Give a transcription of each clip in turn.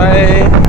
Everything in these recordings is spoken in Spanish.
は。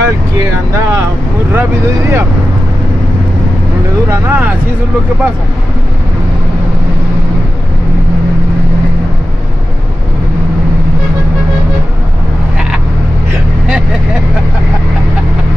chaval que andaba muy rápido hoy día. No le dura nada, si eso es lo que pasa.